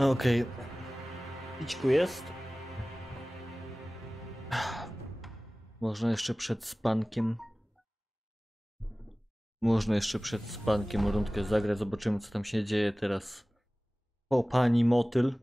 Okej. Idźku jest. Można jeszcze przed spankiem. Można jeszcze przed spankiem rundkę zagrać. Zobaczymy co tam się dzieje teraz. O pani motyl.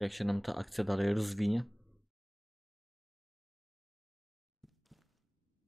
Jak się nam ta akcja dalej rozwinie.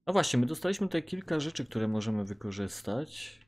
No właśnie, my dostaliśmy tutaj kilka rzeczy, które możemy wykorzystać.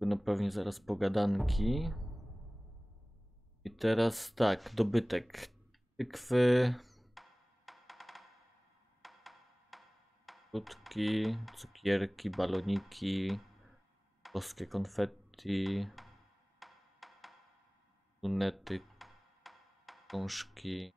Będą pewnie zaraz pogadanki. I teraz tak, dobytek. Tykwy. Krótki, cukierki, baloniki, boskie konfetti, lunety, książki,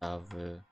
kawy.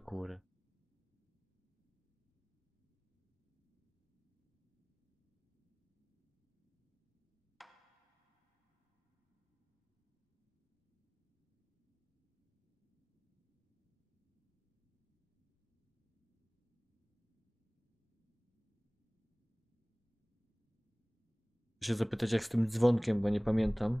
Chcę się zapytać jak z tym dzwonkiem, bo nie pamiętam.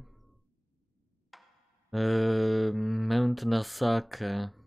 Eee, mętna sake. O.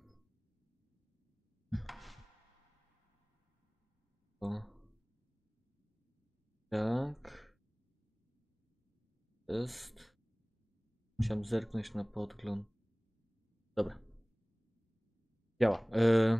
Tak. Jest. Musiałem zerknąć na podgląd. Dobra. Działa. Eee,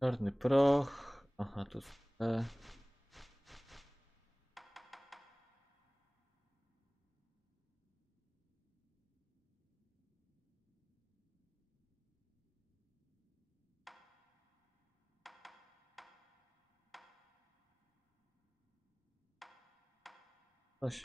czarny proch. Aha, to jest Coś.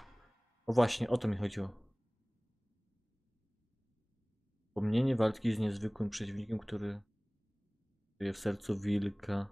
O właśnie, o to mi chodziło. Wspomnienie walki z niezwykłym przeciwnikiem, który żyje w sercu wilka.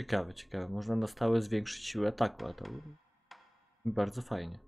Ciekawe, ciekawe. Można na stałe zwiększyć siłę ataku, a to bardzo fajnie.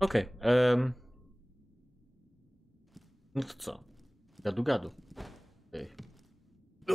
Okej. Okay, um... No to co? Gadu gadu. Ej. No,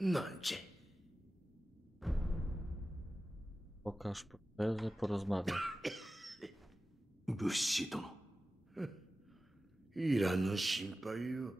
Nancie. Pokaż protezę, porozmawiaj. Bushi dono. No shinpai yo.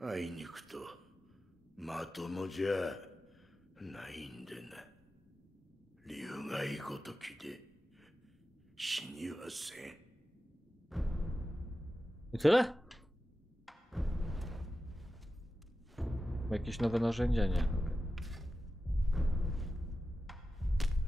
Ainiku to matomo ja nai n ne. まともじゃないんでな竜がごときで死にはせん I tyle? Ma jakieś nowe narzędzia? Nie. okej.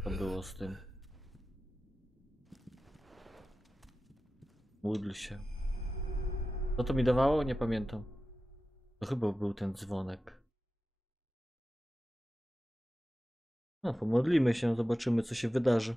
Co było z tym? Módl się. Co to mi dawało? Nie pamiętam. To chyba był ten dzwonek. No, pomodlimy się, zobaczymy co się wydarzy.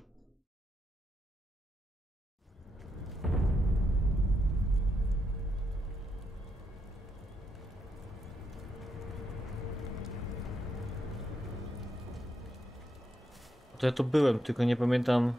To ja tu byłem, tylko nie pamiętam.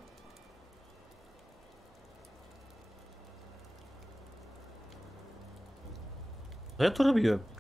Co ja tu robiłem?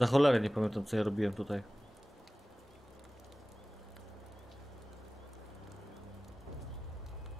Za cholerę nie pamiętam co ja robiłem tutaj.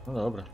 No dobra.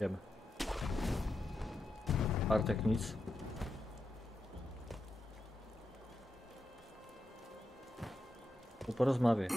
Wiemy. Bartek nic. Porozmawiaj.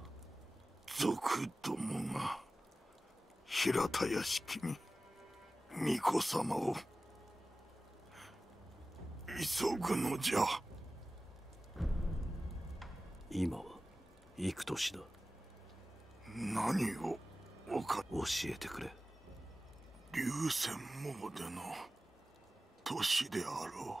年であろ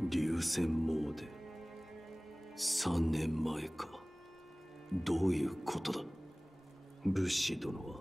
流泉詣で。3年前か。どういうことだ。武士殿は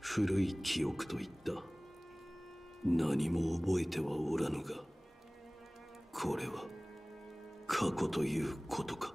古い記憶と言った。何も覚えてはおらぬが。これは。過去ということか。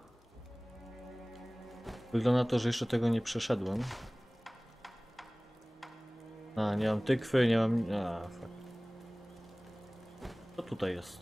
Wygląda na to, że jeszcze tego nie przeszedłem. A, nie mam tykwy, nie mam... A, fuck. Co tutaj jest?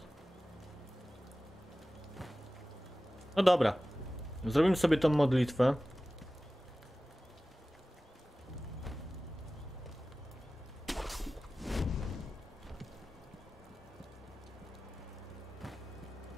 No dobra. Zrobimy sobie tą modlitwę.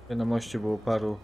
Na moście było paru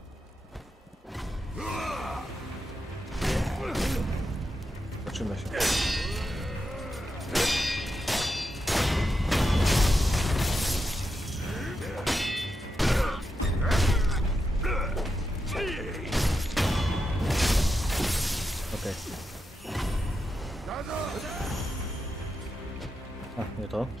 Kolejny.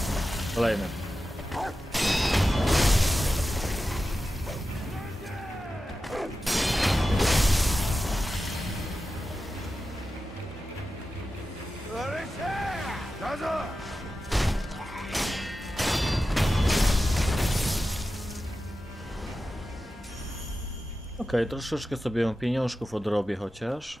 Okej, troszeczkę sobie pieniążków odrobię chociaż.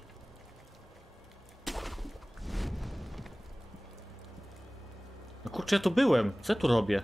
No kurczę, ja tu byłem. Co ja tu robię?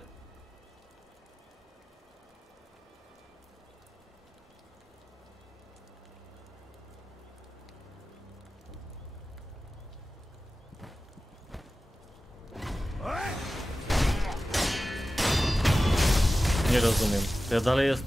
Nie rozumiem. Ja dalej jest...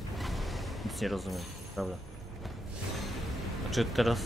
Nic nie rozumiem, prawda. Znaczy teraz...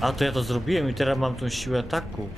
A, to ja to zrobiłem i teraz mam tą siłę ataku.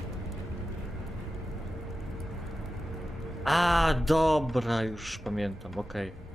A, dobra, już pamiętam, okej.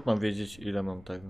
Jak mam wiedzieć, ile mam tego?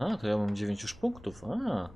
A, to ja mam 9 już punktów. A.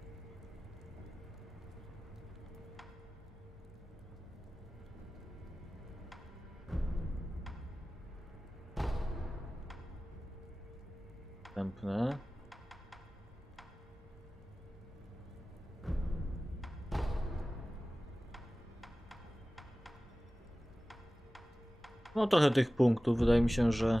No trochę tych punktów. Wydaje mi się, że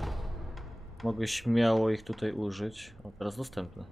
mogę śmiało ich tutaj użyć. O, teraz dostępne.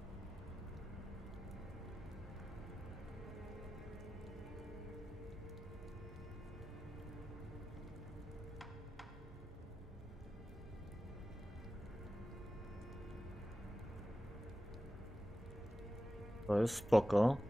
To jest spoko.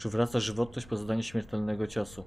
Przywraca żywotność po zadaniu śmiertelnego ciosu.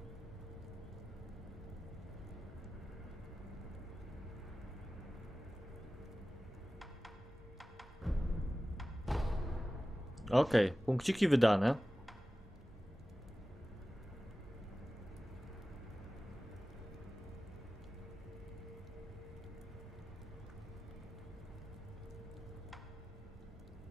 Okej, punkciki wydane.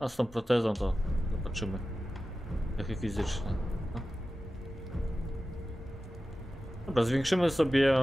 A z tą protezą to zobaczymy. Jakie fizyczne. Dobra, zwiększymy sobie.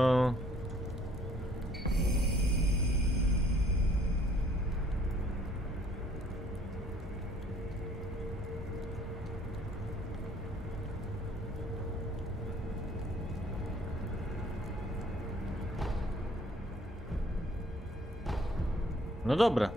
No dobra.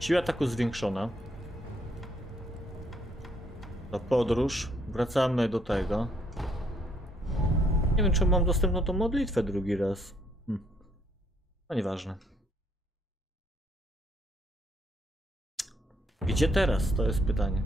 Siła ataku zwiększona. Podróż. Wracamy do tego. Nie wiem, czy mam dostępną tą modlitwę drugi raz. Hm. No nieważne. Gdzie teraz? To jest pytanie.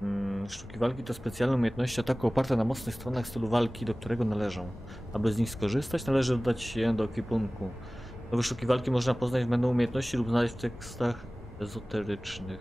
Hmm, sztuki walki to specjalne umiejętności ataku oparte na mocnych stronach stylu walki, do którego należą. Aby z nich skorzystać, należy dodać je do ekwipunku. Nowe sztuki walki można poznać w menu umiejętności lub znaleźć w tekstach ezoterycznych.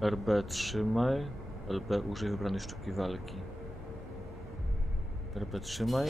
RB trzymaj. LB użyj wybranej sztuki walki. RB trzymaj.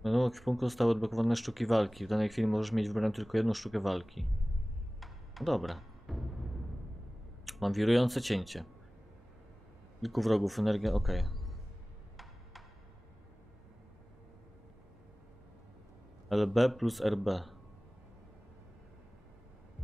W menu ekwipunku zostały odblokowane sztuki walki. W danej chwili możesz mieć wybraną tylko jedną sztukę walki. No dobra. Mam wirujące cięcie. Kilku wrogów, energia, ok. LB plus RB.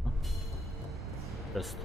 No. Test.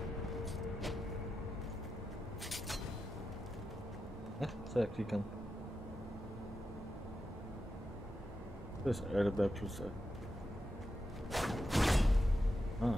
Co ja klikam? To jest RB plus R. A.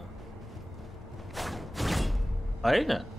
Fajne.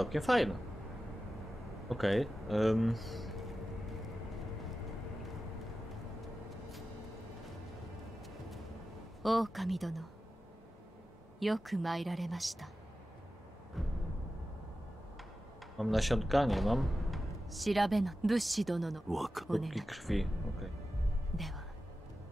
Całkiem fajne. Okej. ym. -狼殿よく参られました Mam nasionka? Nie mam. 調べの物資殿のわかお願い Kubki krwi. Okej. では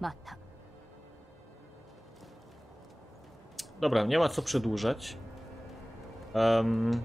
また Dobra, nie ma co przedłużać. Em,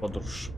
Podróż.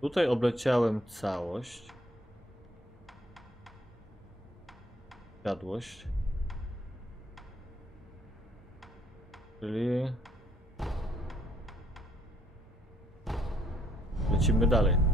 Tutaj obleciałem całość. Siadłość. Czyli... Lecimy dalej.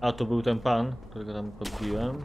A to był ten pan, którego tam podbiłem.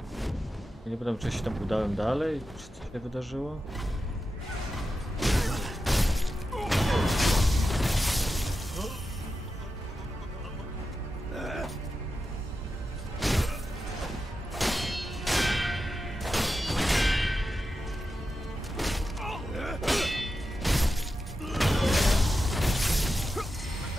I nie czy się tam udałem dalej, czy coś się wydarzyło.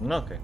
No okej. A,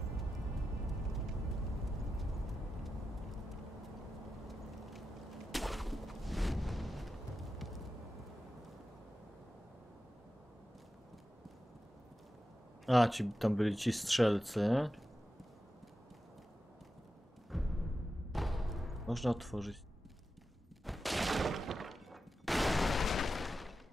ci tam byli ci strzelcy. Można otworzyć.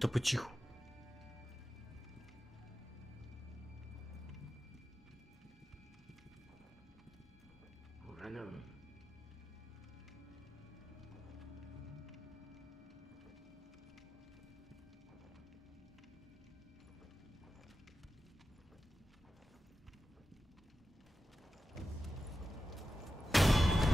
Robimy to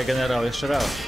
Dawaj generał, jeszcze raz.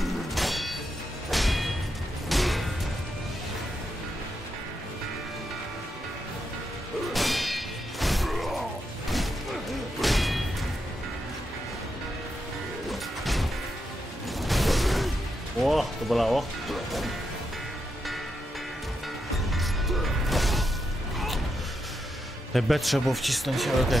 B trzeba było wcisnąć, ale okej.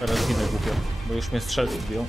Teraz ginę głupio, bo już mnie strzelcy biją.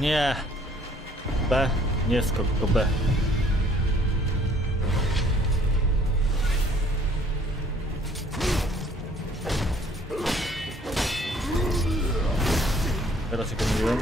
Nie. B. Nie skok, to B. Teraz się pomyliłem.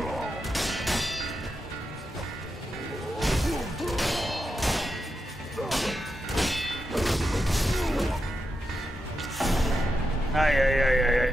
Ajajajajaj.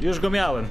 Już go miałem.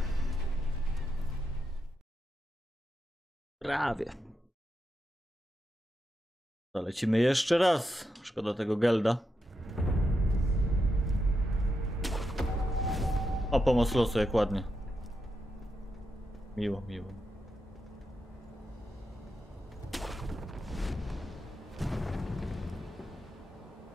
Prawie. To lecimy jeszcze raz. Szkoda tego Gelda. O, pomoc losu, jak ładnie. Miło, miło.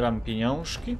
Zbieram pieniążki.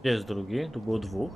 Gdzie jest drugi? Tu było dwóch.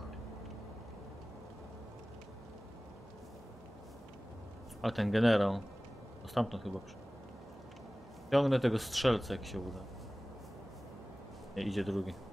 A ten generał. To stamtąd chyba przy... Ciągnę tego strzelca jak się uda. Nie, idzie drugi.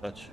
Touch.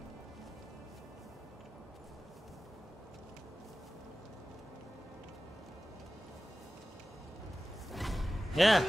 Yeah.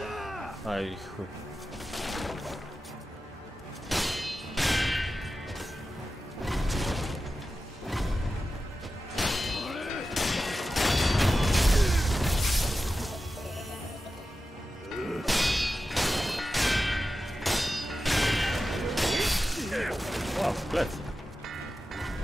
Plecy.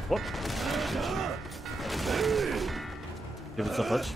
Hop. Nie wycofać?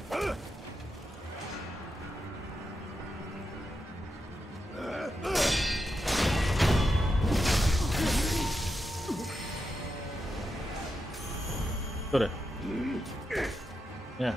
Który? Nie.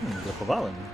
Hmm, blokowałem.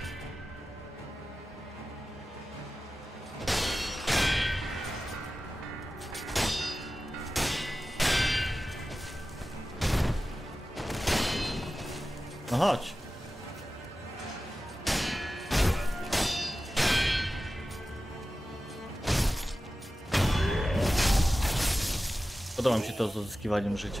Podoba mi się to z odzyskiwaniem życia.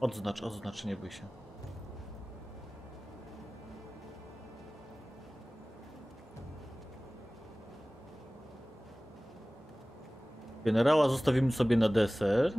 Odznacz, odznacz, nie bój się. Generała zostawimy sobie na deser.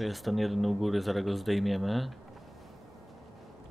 Jeszcze jest ten jeden u góry, zaraz go zdejmiemy.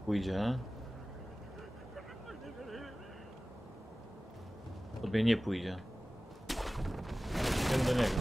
Pójdzie. Tobie nie pójdzie. Idziemy do niego.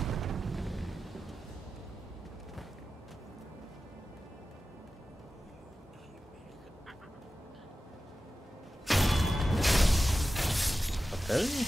Patelni?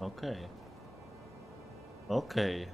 Okej. Okej.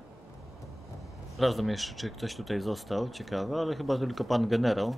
Sprawdzam jeszcze, czy ktoś tutaj został. Ciekawe, ale chyba tylko pan generał.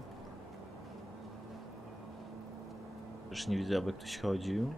Też nie widzę, aby ktoś chodził.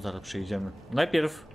Zaraz przyjdziemy. Najpierw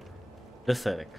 deserek.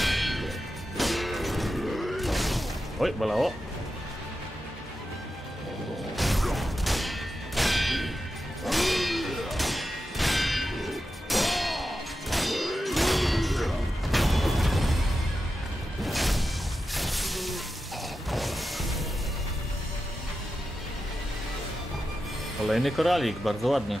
Koralik, bardzo ładnie.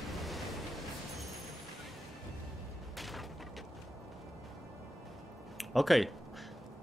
Okej.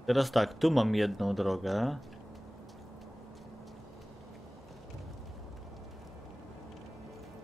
Teraz tak, tu mam jedną drogę.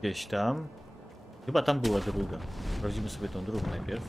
Gdzieś tam. Chyba tam była druga. Sprawdzimy sobie tą drugą najpierw.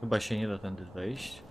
Chyba się nie da tędy wejść.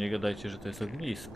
Nie gadajcie, że to jest ognisko.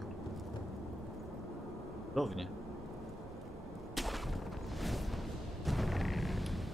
Cudownie.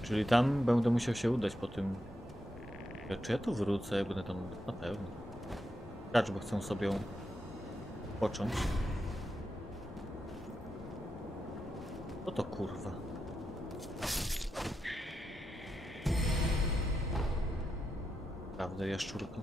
Czyli tam będę musiał się udać po tym. Ja- Czy ja tu wrócę? Jak Będę tam na pewno. Gracz, bo chcę sobie począć. Co to kurwa? Prawda, jaszczurka.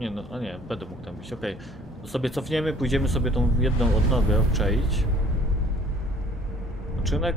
Nie no, a nie, będę mógł tam iść, okej. To sobie cofniemy, pójdziemy sobie tą jedną odnogę obczaić. Poczynek.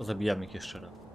Zabijamy ich jeszcze raz.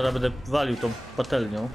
Zaraz będę walił tą patelnią.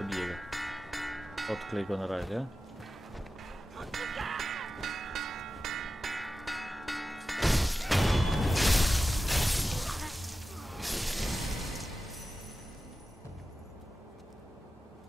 Zabiję go. Odklej go na razie.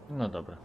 No dobra.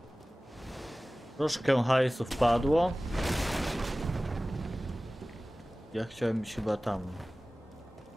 Troszkę hajsu wpadło. Ja chciałem iść chyba tam.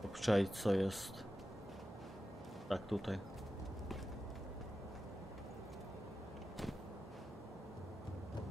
Obczaić co jest. Tak, tutaj.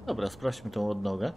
Dobra, sprawdźmy tą odnogę.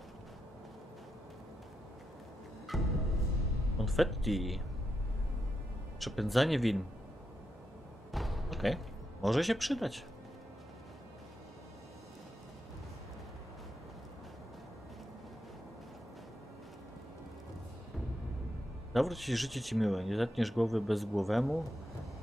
Konfetti. Przepędzanie win. Okej. Może się przydać. Zawróć ci życie ci miłe, nie zetniesz głowy bezgłowemu,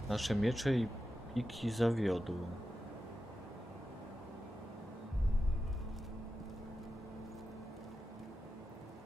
nasze miecze i piki zawiodły.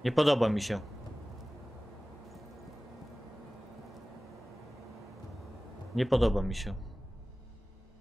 Nie podoba mi się. Nie podoba mi się.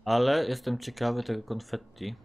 Ale jestem ciekawy tego konfetti.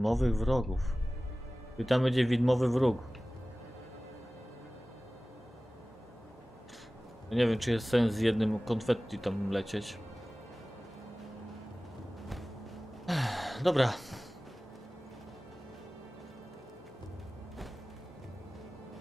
Widmowych wrogów. I tam będzie widmowy wróg. Nie wiem, czy jest sens z jednym konfetti tam lecieć. Dobra.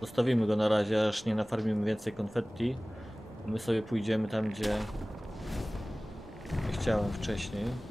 Zostawimy go na razie, aż nie nafarmimy więcej konfetti. My sobie pójdziemy tam, gdzie chciałem wcześniej.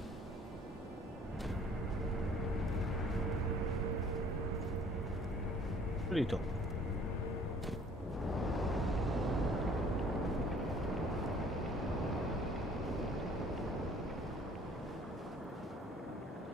Czyli to.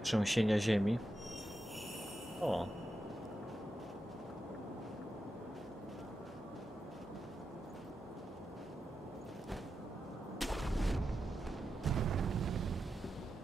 Trzęsienia ziemi. O.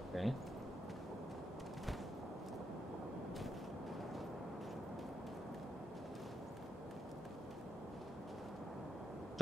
Okej.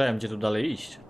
Chciałem gdzie tu dalej iść.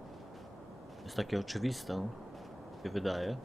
Jest takie oczywiste, się wydaje.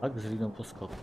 Tak, z liną po skoku.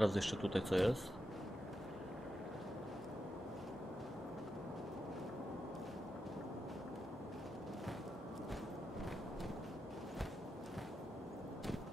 Sprawdzę jeszcze tutaj co jest.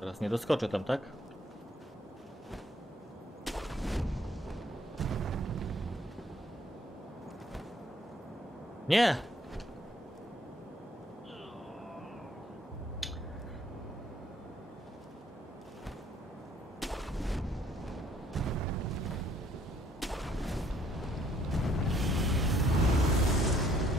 teraz nie doskoczę tam, tak? Nie!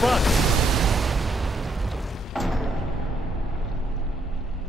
Fuck!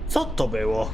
Co to było?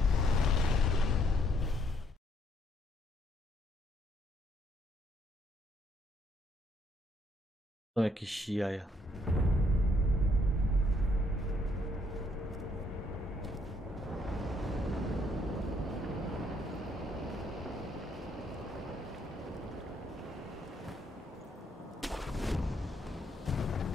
Są jakieś jaja.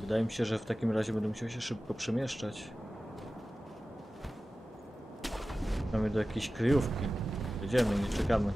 Wydaje mi się, że w takim razie będę musiał się szybko przemieszczać. Do jakiejś kryjówki. Jedziemy, nie czekamy.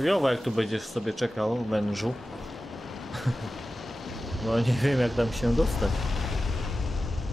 Chujowo jak tu będziesz sobie czekał, wężu. No nie wiem jak tam się dostać.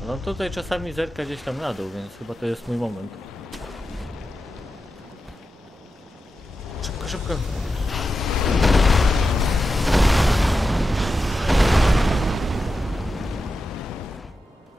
No tutaj czasami zerka gdzieś tam na dół, więc chyba to jest mój moment. Szybko, szybko.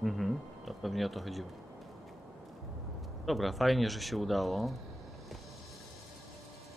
Mhm, to pewnie o to chodziło. Dobra, fajnie, że się udało.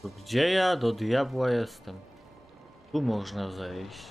To gdzie ja do diabła jestem? Tu można zejść.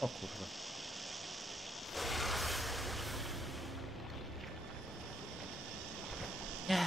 O kurwa. Nie.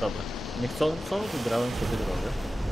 Dobra. Niechcąco wybrałem sobie drogę.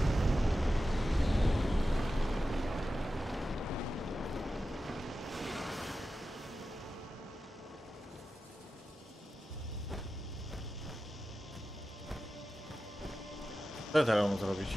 Ja teraz zrobić?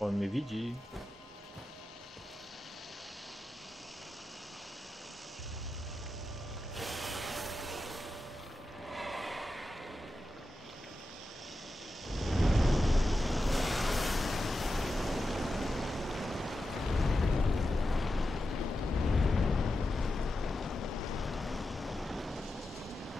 On mnie widzi.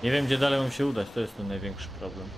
Nie wiem gdzie dalej mam się udać, to jest ten największy problem.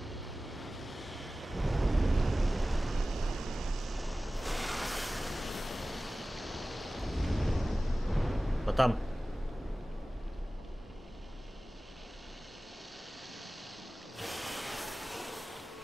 No tam.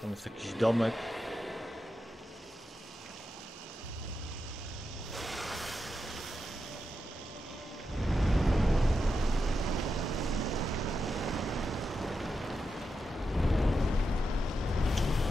Tam jest jakiś domek.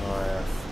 O jest.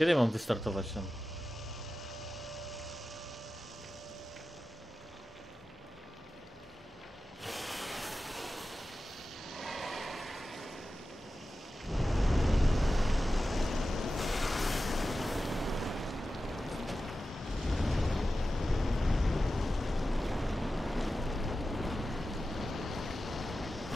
Kiedy mam wystartować tam?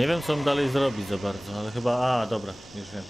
Nie wiem co on dalej zrobi za bardzo, ale chyba... A, dobra, już wiem.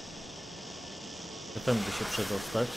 Tędy się przedostać.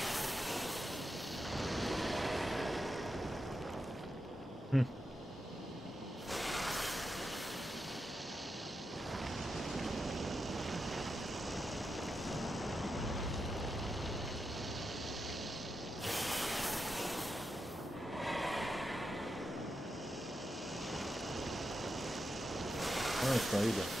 No już no idę.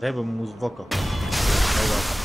Треба му звука. Дай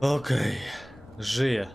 Okej, żyję.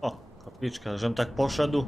O, kapliczka, żem tak poszedł.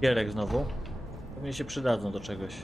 Gierek znowu. Pewnie się przydadzą do czegoś.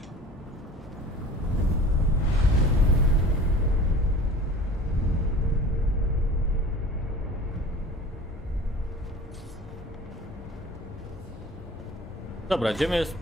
Dobra, idziemy. z-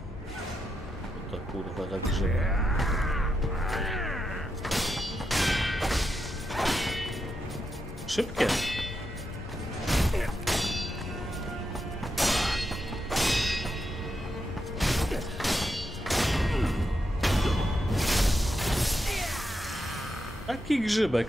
Co to kurwa za grzyba? Szybkie. Taki grzybek.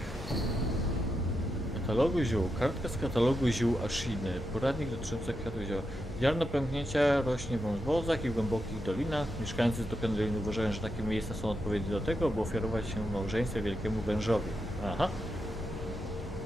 Katalogu ziół. Kartka z katalogu ziół Ashiny. Poradnik dotyczący kwiatów zioła. Ziarno pęknięcia rośnie w wąwozach i w głębokich dolinach. Mieszkańcy zdobionej doliny uważają, że takie miejsca są odpowiednie do tego, by ofiarować się małżeństwie wielkiemu wężowi. Aha.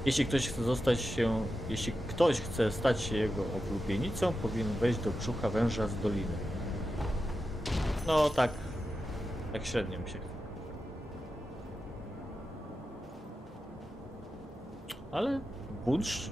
Jeśli ktoś chce zostać się, jeśli ktoś chce stać się jego oblubienicą, powinien wejść do brzucha węża z doliny. No tak, tak średnio mi się chce. Ale bunsz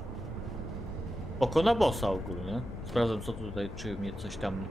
oko na bossa ogólnie. Sprawdzam co tutaj, czy mnie coś tam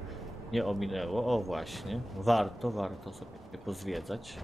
nie ominęło. O właśnie, warto, warto sobie pozwiedzać.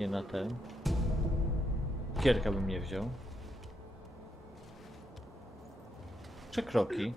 Nie na ten. Kierka bym nie wziął. Trzy kroki.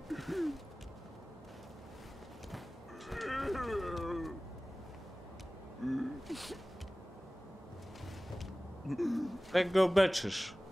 Jak go beczysz?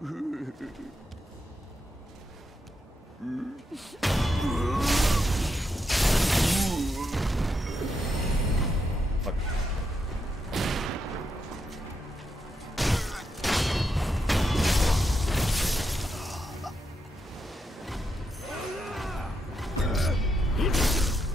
Fuck.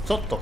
Co to?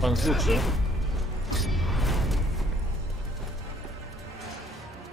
Pan włóczy.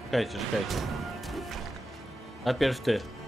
Czekajcie, czekajcie. Najpierw ty.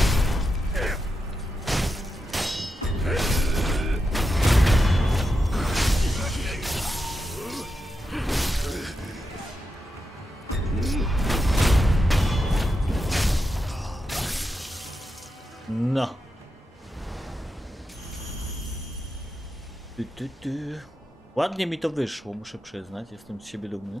Ładnie mi to wyszło, muszę przyznać. Jestem z siebie dumny.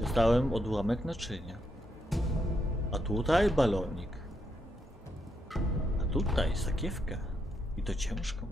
Dostałem odłamek naczynia. A tutaj balonik. A tutaj sakiewkę. I to ciężką.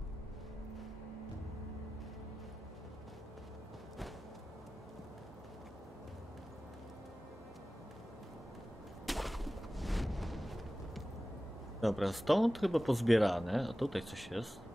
Dobra, stąd chyba pozbierane. A tutaj coś jest.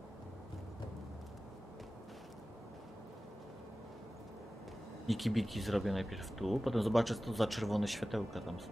Niki biki zrobię najpierw tu, potem zobaczę co za czerwone światełka tam są.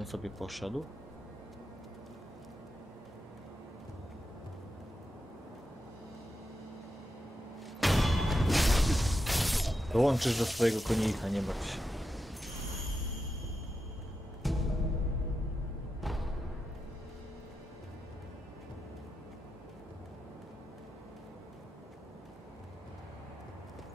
Ten sobie poszedł. Dołączysz do swojego konika, nie martw się.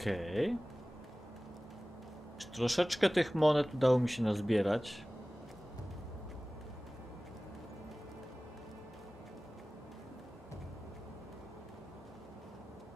Okej. Troszeczkę tych monet udało mi się nazbierać.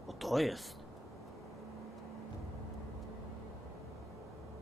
O to jest.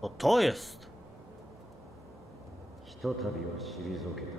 O to jest. ひとたびは退けたが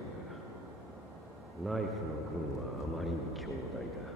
ナイフの軍はあまりに強大だ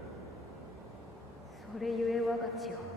それゆえ我が血を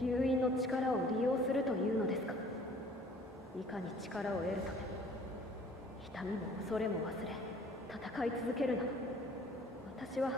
流因の力を利用するというのですか？いかに力を得るため痛みも恐れも忘れ戦い続けるなど私は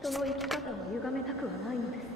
人の生き方を歪めたくはないのです。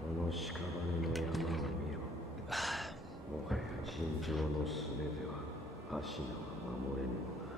この屍の山を見ろ。もはや尋常のすねでは足名は守れぬのだ。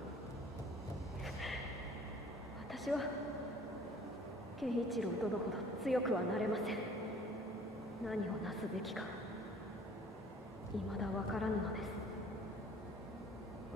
私は健一郎殿ほど強くはなれません何をなすべきか。未だわからぬのです。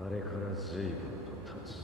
あれから随分と経つ。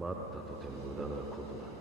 待ったとて無駄なことだ。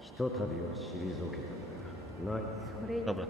ひとたびは退けたがナイフそれ Dobra.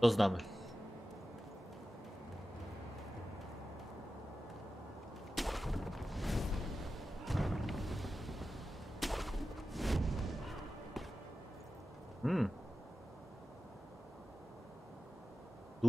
To znamy.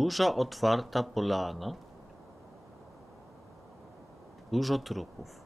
Duża otwarta polana. Dużo trupów.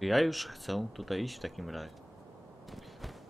Ja już chcę tutaj iść w takim razie.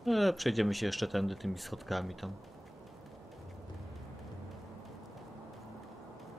E, przejdziemy się jeszcze tędy tymi schodkami tam.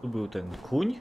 Tu był ten kuń.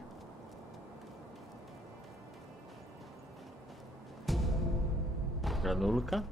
Granulka.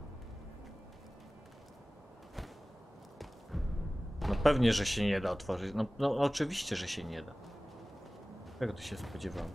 Pewnie, że się nie da otworzyć. No, no oczywiście, że się nie da. Tego tu się spodziewałem.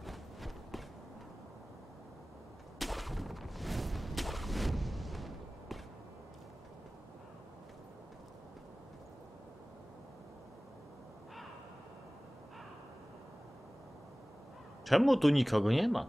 Czemu tu nikogo nie ma?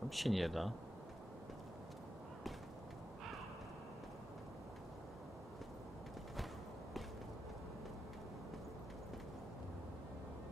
Tam się nie da.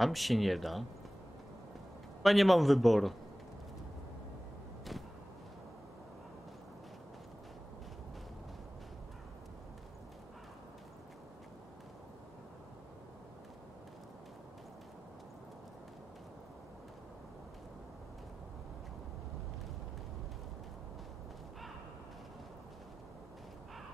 Tam się nie da. Chyba nie mam wyboru.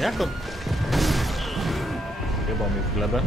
Jak on? Chyba mnie w glebę.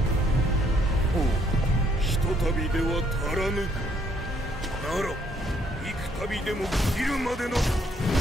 ひ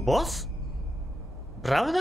był boss? Prawda?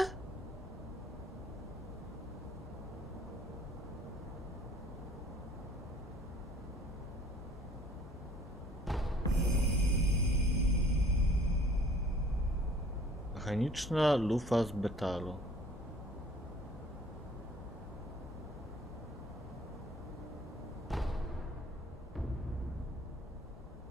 Mechaniczna lufa z betalu.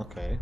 Okej.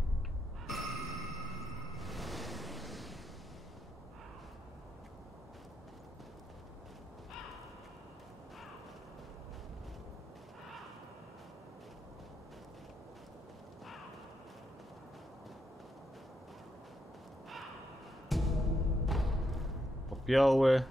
Popioły. I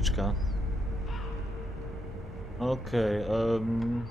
tabliczka. Okej. Okay, um...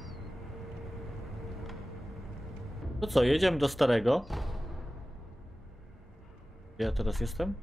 To co, jedziemy do starego? Ja teraz jestem?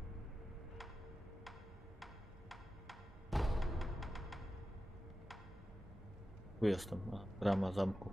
Tu jestem, a, rama zamku.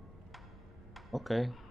Okej. Okay.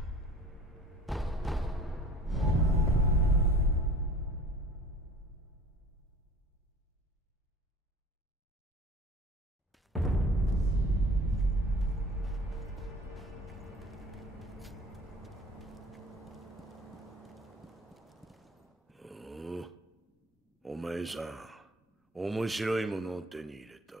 面白いものを手に入れたな。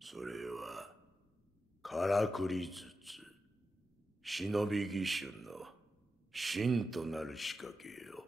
それはからくり筒忍び義手の真となる仕掛けよ。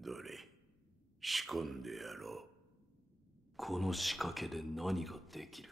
どれ仕込んでやろう。この仕掛けで何ができる？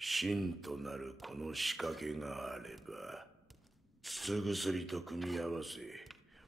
真となるこの仕掛けがあれば筒薬と組み合わせ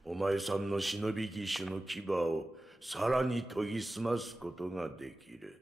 お前さんの忍び義手の牙をさらに研ぎ澄ますことができる。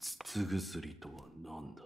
筒薬とは何だ？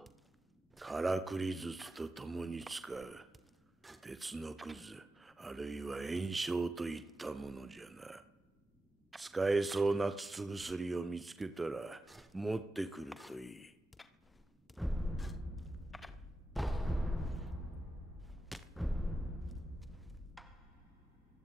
からくり筒と共に使う。鉄のくずあるいは炎症といったものじゃな。使えそうな筒薬を見つけたら持ってくるといい。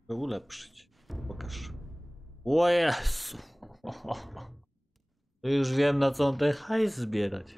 Ulepszyć. Pokaż. O Jezu. To już wiem na co on ten hajs zbierać.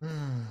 Hmm.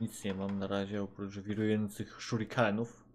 Nic nie mam na razie oprócz wirujących shurikenów.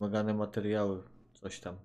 Wymagane materiały, coś tam.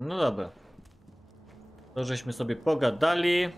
No dobra. To żeśmy sobie pogadali.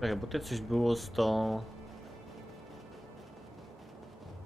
Czekaj, bo to coś było z tą...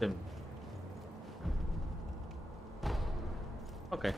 Tym. Okej.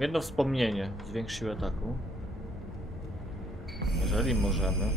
Jedno wspomnienie. Zwiększ siłę ataku. Jeżeli możemy.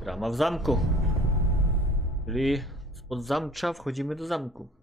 Brama w zamku. Czyli spod zamcza wchodzimy do zamku.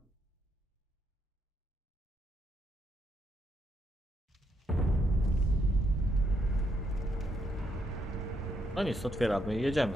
Nic, otwieramy i jedziemy.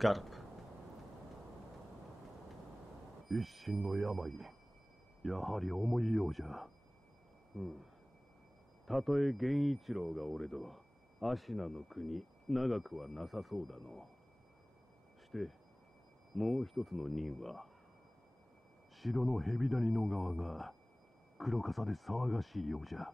Skarb. 一心の病やはり重いようじゃうん。たとえ源一郎がおれど、芦名の国、長くはなさそうだの。して、もう一つの任は、城の蛇谷の側が黒笠で騒がしいようじゃ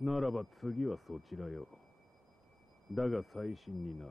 ならば次はそちらよ。だが最新にな、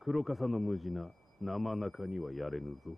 黒笠の無事な生中にはやれぬぞ。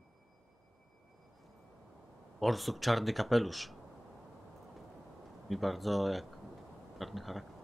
Borsuk czarny kapelusz. Mi bardzo jak czarny charakter.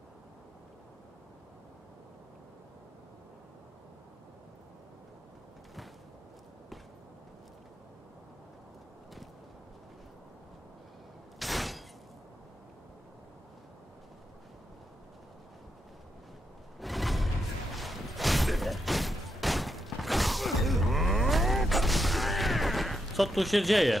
Co tu się dzieje?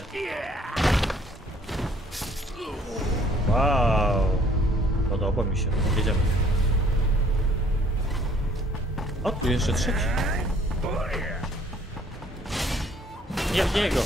Wow. Podoba mi się. Jedziemy. O, tu jeszcze trzeci. Nie w niego.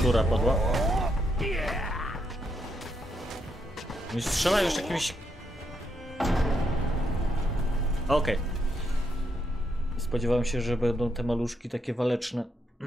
Która padła? Strzela już jakimś... Okej. Spodziewałem się, że będą te maluszki takie waleczne.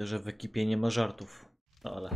że w ekipie nie ma żartów. No ale...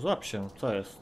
złap się, co jest?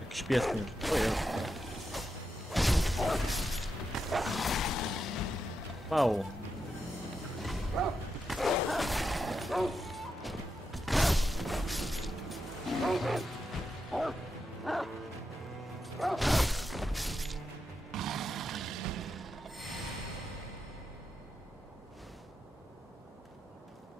Jakiś pies mnie. O jest. Wow.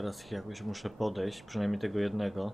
Teraz ich jakoś muszę podejść, przynajmniej tego jednego.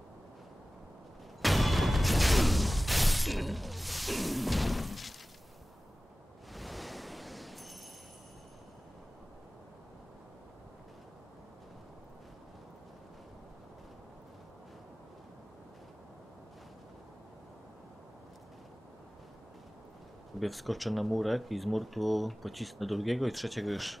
Sobie wskoczę na murek i z murtu pocisnę drugiego i trzeciego już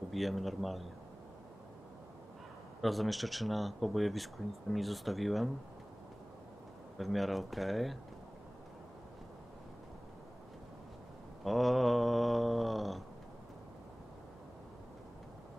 pobijemy normalnie. Sprawdzam jeszcze czy na pobojowisku nic tam nie zostawiłem. W miarę ok. O.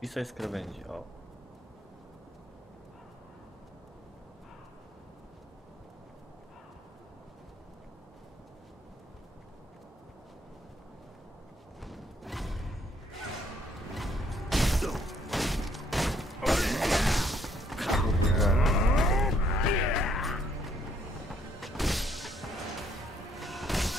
Pisaj z krawędzi. O.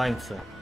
Jebańce. Nie.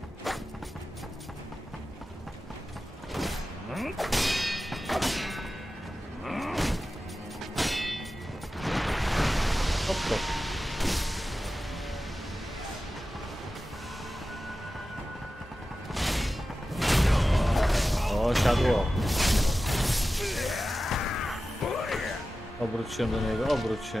Się do niego, obróć się.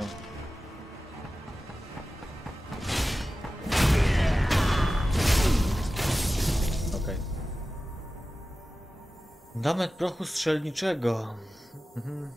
Okej. Damet prochu strzelniczego. Mhm.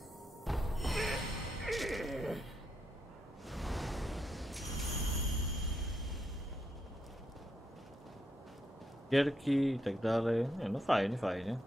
Gierki i tak dalej. Nie, no fajnie, fajnie.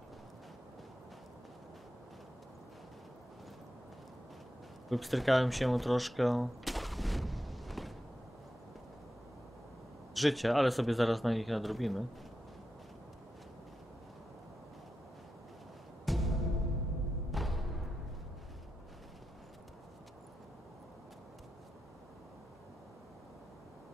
Wypstrykałem się troszkę życia, ale sobie zaraz na nich nadrobimy.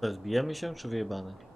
To jest, bijemy się czy wyjebane?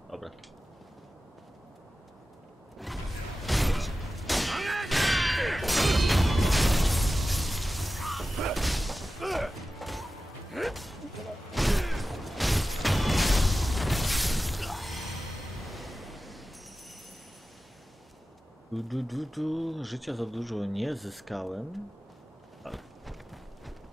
Życia za dużo nie zyskałem.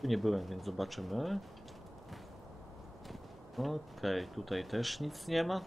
Tu nie byłem, więc zobaczymy. Okej, tutaj też nic nie ma.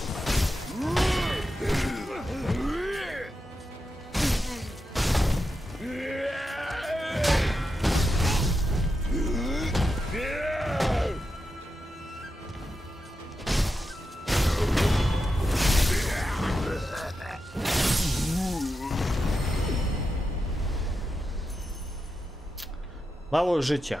Mało życia.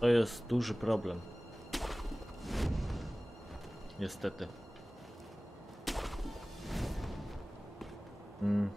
To jest duży problem. Niestety. Mm.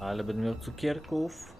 Ale będę miał cukierków.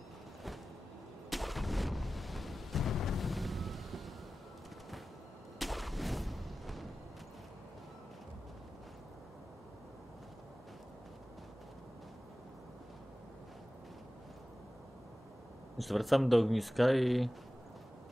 Więc wracamy do ogniska i...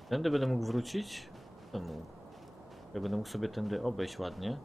Tędy będę mógł wrócić? To mógł. Ja będę mógł sobie tędy obejść ładnie.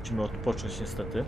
Musimy odpocząć niestety.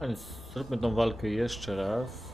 Więc zróbmy tą walkę jeszcze raz.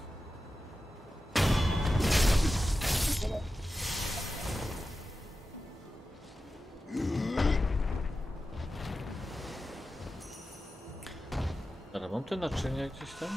Dobra, mam te naczynia gdzieś tam?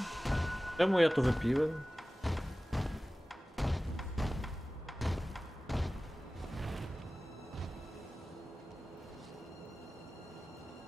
Czemu ja to wypiłem?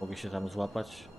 Mogę się tam złapać?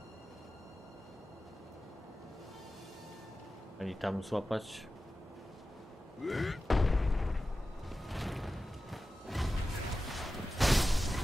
Tam złapać?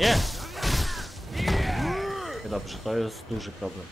Nie! Dobrze, to jest duży problem.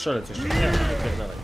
Strzelec jeszcze. Nie, nie pierdalaj.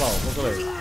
Wow, po kolei.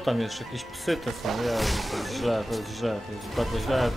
Co tam jeszcze? Jakieś psy te są. Ja, to jest źle, to jest źle, to jest bardzo źle.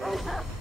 Dobra.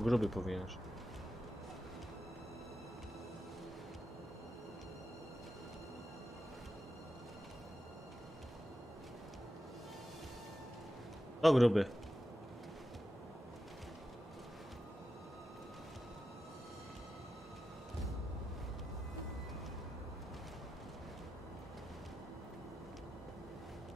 Tu gruby powinieneś. O gruby.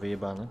Wyjebane.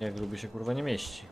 Jak gruby się kurwa nie mieści.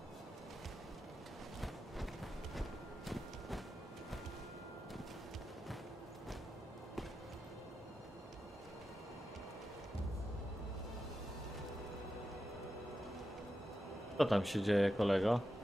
Co tam się dzieje, kolego?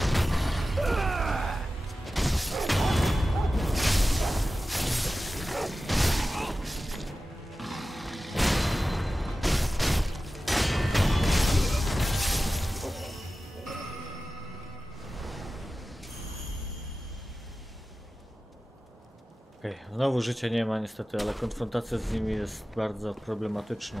Znowu życia nie ma niestety, ale konfrontacja z nimi jest bardzo problematyczna.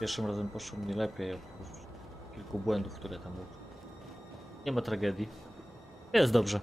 Pierwszym razem poszło mi lepiej, oprócz kilku błędów, które tam były. Nie ma tragedii. Jest dobrze.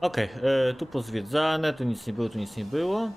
Okej, e, tu pozwiedzane, tu nic nie było, tu nic nie było.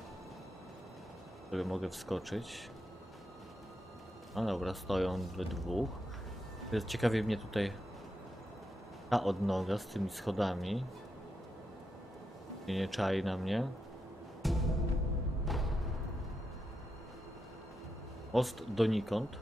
Sobie mogę wskoczyć. No dobra, stoją we dwóch. Więc ciekawie mnie tutaj ta odnoga z tymi schodami. Nie, czai na mnie. Most donikąd.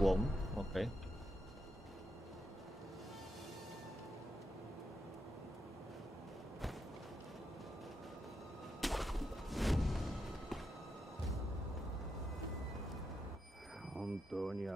Łom, okej. 本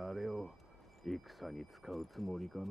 あれを戦に使うつもりかの？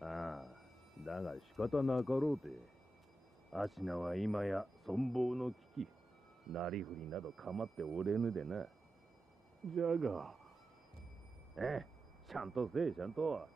ああだが仕方なかろうて。アシナは今や存亡の危機なりふりなど構っておれぬでな。じゃが。ええちゃんとせえちゃんと。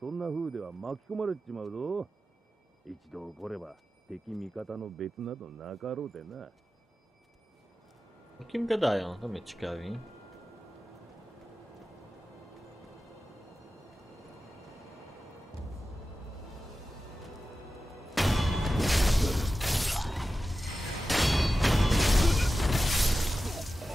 そんな風では巻き込まれちまうぞ。一度起これば敵味方の別などなかろうてな。O kim gadają? To mnie ciekawi.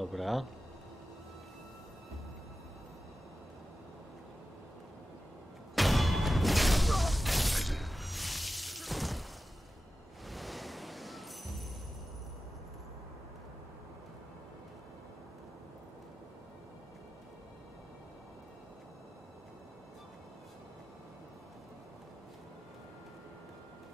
Dobra.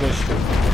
Ty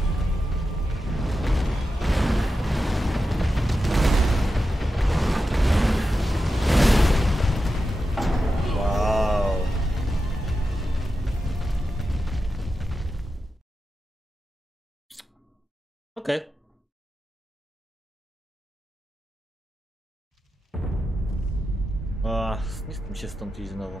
mi się stąd iść znowu.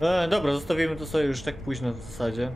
E, dobra, zostawimy to sobie już tak późno w zasadzie.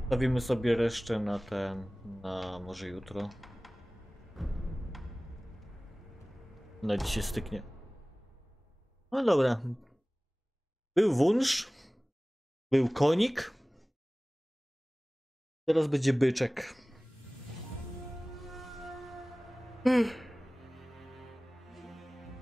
Zostawimy sobie resztę na ten, na może jutro. Na dzisiaj styknie. No dobra. Był wunsz. Był konik. Teraz będzie byczek.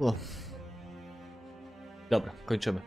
O. Dobra, kończymy.